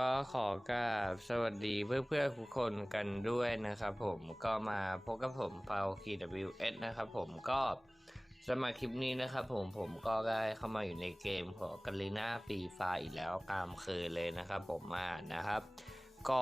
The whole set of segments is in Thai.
ก็ขอกราบสวัสดีเพื่อนๆทุกคนกันด้วยนะครับผมก็มาพบกับผมเปา KWS นะครับผมก็สำหรับคลิปนี้นะครับผมผมก็ได้เข้ามาอยู่ในเกมของกาลีนาปีไฟอีกแล้วตามเคยเลยนะครับผมมานะครับ ก็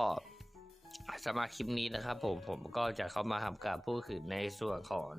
สำหรับคลิปนี้นะครับผมผมก็จะเข้ามาทำการพูดถึงในส่วนของ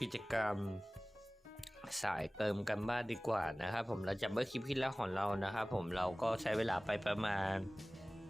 กิจกรรม สายเติมกันบ้านดีกว่านะครับผมเราจะเมื่อคลิปที่แล้วของเรานะครับผมเราก็ใช้เวลาไปประมาณ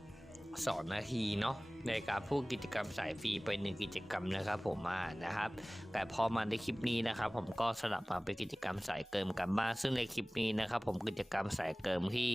2นาทีเนาะในการพูดกิจกรรมสายฟรีไปหนึ่งกิจกรรมนะครับผมมานะครับ แต่พอมาในคลิปนี้นะครับ ผมก็สลับมาเป็นกิจกรรมสายเกิมกันบ้านซึ่งในคลิปนี้นะครับ ผมกิจกรรมสายเกิมที่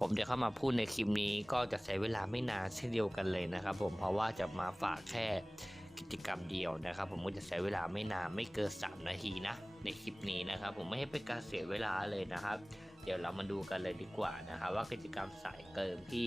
ผมจะเข้ามาพูดในคลิปนี้ก็จะใช้เวลาไม่นานเช่นเดียวกันเลยนะครับ ผมเพราะว่าจะมาฝากแค่ กิจกรรมเดียวนะครับ ผมก็จะใช้เวลาไม่นานไม่เกิน3นาทีนะ ในคลิปนี้นะครับ ผมไม่ให้เป็นการเสียเวลาเลยนะครับ เดี๋ยวเรามาดูกันเลยดีกว่านะครับว่ากิจกรรมสายเกิมที่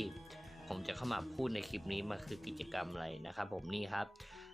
ผมจะเข้ามาพูดในคลิปนี้มันคือกิจกรรมอะไรนะครับ ผมนี่ครับ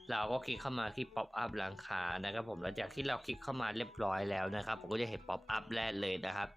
เราก็คลิกเข้ามาที่ pop up ราคานะครับ ผมหลังจากที่เราคลิกเข้ามาเรียบร้อยแล้วนะครับ ผมก็จะเห็น pop up แรกเลยนะครับ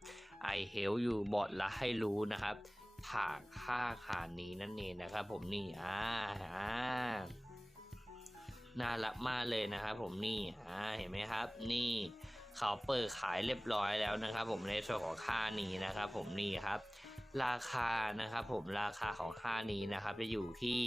I help you บอทละให้รู้นะครับผ่าค่าขานี้นั่นเองนะครับ ผมนี่อ่าอ่า น่ารักมากเลยนะครับผมนี่อ่าเห็นไหมครับ นี่เขาเปิดขายเรียบร้อยแล้วนะครับ ผมในส่วนของค่านี้นะครับ ผมนี่ครับ ราคานะครับผมราคาของค่านี้นะครับจะอยู่ที่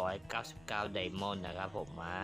399 ไดมอนด์นะครับผมมา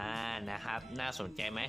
นะครับ น่าสนใจไหม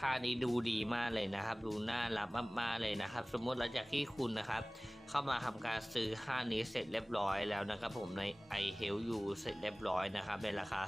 ค่านี้ดูดีมากเลยนะครับ ดูน่ารักมากๆเลยนะครับ สมมติหลังจากที่คุณนะครับ เข้ามาทำการซื้อค่านี้เสร็จเรียบร้อยแล้วนะครับผมใน i h e l p you เสร็จเรียบร้อยนะครับในราคา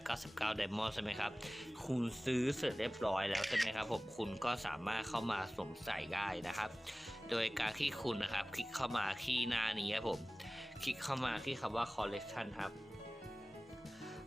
399ไดมอนด์ใช่ไหมครับ คุณซื้อเสร็จเรียบร้อยแล้วใช่ไหมครับผมคุณก็สามารถเข้ามาสวมใส่ได้นะครับ โดยการที่คุณนะครับ คลิกเข้ามาที่หน้านี้ครับผม คลิกเข้ามาที่คำว่า collection ครับ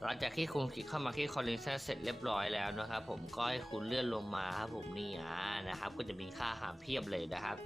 หลังจากที่คุณคลิกเข้ามาที่ collection เสร็จเรียบร้อยแล้วนะครับ ผมก็ให้คุณเลื่อนลงมาครับผมนี่อ่านะครับ ก็จะมีค่าหามเพียบเลยนะครับ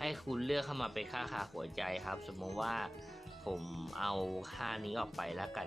ให้คุณเลือกเข้ามาเป็นค่าขาหัวใจครับ สมมติว่าผมเอาค่านี้ออกไปแล้วกัน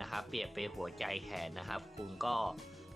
นะครับ เปลี่ยนเป็นหัวใจแขนนะครับ คุณก็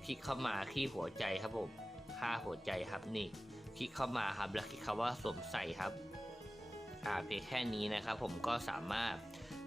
คลิกเข้ามาที่หัวใจครับผมค่าหัวใจครับนี่คลิกเข้ามาครับแล้วคลิกคำว่าสวมใส่ครับอ่าเพียงแค่นี้นะครับ ผมก็สามารถ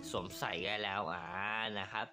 สวมใส่ได้แล้วอ่านะครับ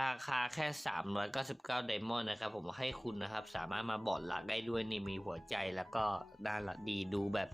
ราคาแค่ 399ไดมอนด์นะครับ ผมให้คุณนะครับ สามารถมาบอดลักได้ด้วยนี่มีหัวใจแล้วก็ด้านหลักดีดูแบบ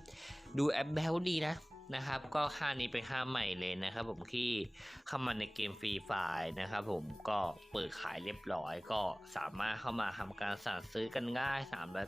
ดูแอปแบลดีนะนะครับ ก็ค่านี้เป็นค่าใหม่เลยนะครับ ผมที่เข้ามาในเกมฟรีไฟล์นะครับ ผมก็เปิดขายเรียบร้อย ก็สามารถเข้ามาทำการสั่งซื้อกันง่าย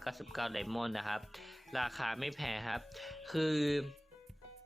399ไดมอนด์นะครับ ราคาไม่แพงครับ คือ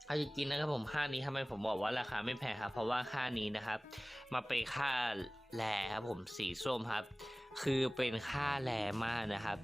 เอาจริงๆนะครับผมค่านี้ทำไมผมบอกว่าราคาไม่แพงครับ เพราะว่าค่านี้นะครับ มาเป็นค่าแรครับผมสีส้มครับ คือเป็นค่าแรมากนะครับ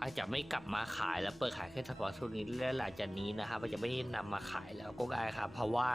อาจจะไม่กลับมาขายแล้วเปิดขายแค่เฉพาะช่วงนี้และหลังจากนี้นะครับอาจจะไม่ได้นำมาขายแล้วก็ได้ครับ เพราะว่า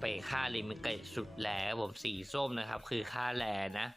เป็นค่าลิมิเต็ดสุดแรครับผมสีส้มนะครับ คือค่าแรนะ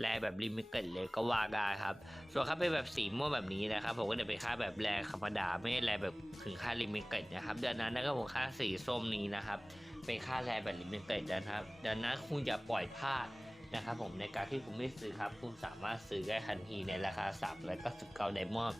แรแบบลิมิเต็ดเลยก็ว่าได้ครับ ส่วนถ้าเป็นแบบสีม่วงแบบนี้นะครับ ผมก็จะเป็นค่าแบบแรธรรมดาไม่ใช่แรแบบถึงค่าลิมิเต็ดนะครับดังนั้นนะครับผมค่าสีส้มนี้นะครับ เป็นค่าแรแบบลิมิเต็ดนะครับดังนั้นคุณอย่าปล่อยพลาดนะครับผมในการที่คุณไม่ซื้อครับ คุณสามารถซื้อได้ทันทีในราคา3แล้วก็19ไดมอนด์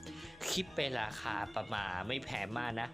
คิดเป็นราคาประมาณไม่แพงมากนะ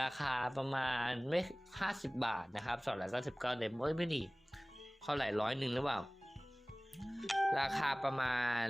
ราคาประมาณไม่50บาทนะครับสองร้อยเก้าสิบเก้าเดมเอ้ยไม่ดีเท่าไหร่ร้อยหนึ่งหรือเปล่า ราคาประมาณ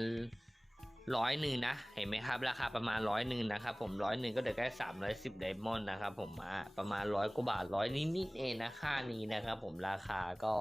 ร้อยหนึ่งนะ เห็นไหมครับ ราคาประมาณร้อยหนึ่งนะครับผมร้อยหนึ่งก็เดี๋ยวได้สามร้อยสิบไดมอนด์นะครับผมอะประมาณร้อยกว่าบาทร้อยนิดๆเองนะค่านี้นะครับผมราคาก็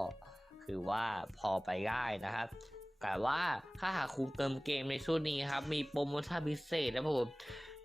คือว่าพอไปได้นะครับแต่ว่าถ้าหากคุณเติมเกมในช่วงนี้ครับ มีโปรโมชั่นพิเศษนะผม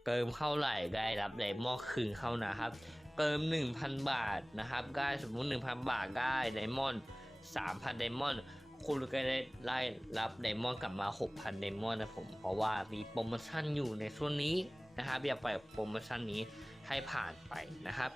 เติมเข้าไหร่ได้รับไดมอนด์คืนเข้านะครับ เติม 1,000 บาทนะครับ ได้สมมุติ 1,000 บาทได้ไดมอนด์3,000 ไดมอนด์ คุณก็ได้ไล่รับไดมอนด์กลับมา 6,000ไดมอนด์นะผม เพราะว่ามีโปรโมชั่นอยู่ในช่วงนี้นะครับอย่าปล่อยโปรโมชั่นนี้ให้ผ่านไปนะครับ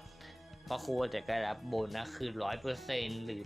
เพราะครูจะได้รับโบนัสคือ 100%หรือ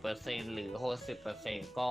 80%หรือ 60%ก็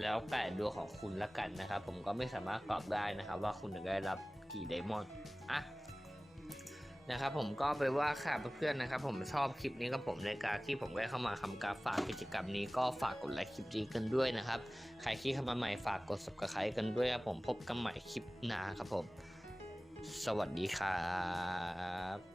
แล้วแต่ดวงของคุณละกันนะครับ ผมก็ไม่สามารถตอบได้นะครับ ว่าคุณจะได้รับกี่ไดมอนด์อะ นะครับผมก็ไปว่าค่ะเพื่อนๆนะครับ ผมชอบคลิปนี้กับผมในการที่ผมได้เข้ามาทำการฝากกิจกรรมนี้ก็ฝากกดไลค์คลิปนี้กันด้วยนะครับ ใครที่เข้ามาใหม่ฝากกด subscribe กันด้วยครับผมพบกันใหม่คลิปหน้าครับผม สวัสดีครับ